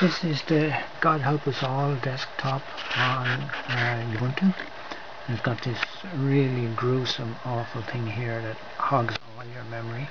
This is the God Help Us All desktop on uh, Ubuntu. It's got this really gruesome, awful thing here that hogs all your memory.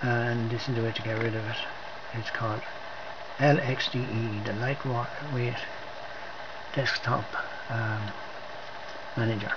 And this is the way to get rid of it. It's called LXDE, the Lightweight Desktop um, Manager.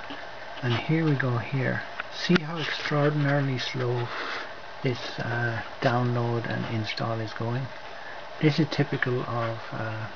And here we go here. See how extraordinarily slow this uh, download and install is going? This is typical of uh,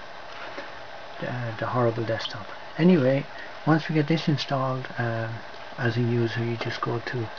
the, the, horrible desktop. Anyway, once we get this installed, uh, as a user, you just go to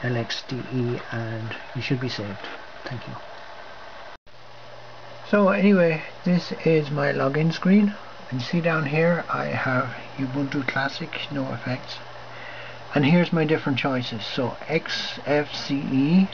LXDE and you should be saved. Thank you. So anyway, this is my login screen. And see down here, I have Ubuntu Classic, no effects. And here's my different choices. So XFCE,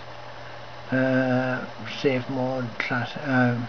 uh, safe mode, class, uh,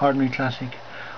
ordinary classic.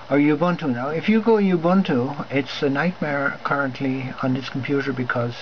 Or Ubuntu. Now if you go Ubuntu it's a nightmare currently on this computer because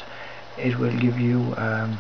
it will give you um,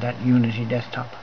that Unity desktop.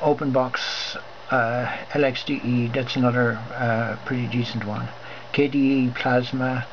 OpenBox uh, LXDE that's another uh, pretty decent one. KDE Plasma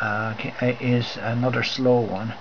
uh, is another slow one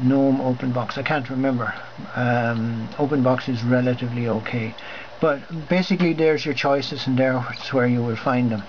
GNOME OpenBox I can't remember. Um, OpenBox is relatively okay. But basically there's your choices and there's where you will find them.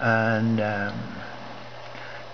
And um,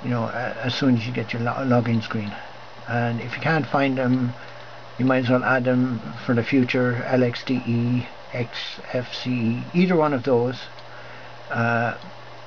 you know as soon as you get your login screen. And if you can't find them you might as well add them for the future. LXDE XFCE either one of those uh,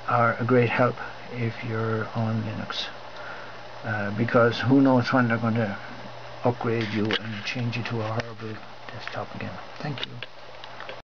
are a great help if you're on Linux uh, because who knows when they're going to upgrade you and change you to a horrible desktop again. Thank you.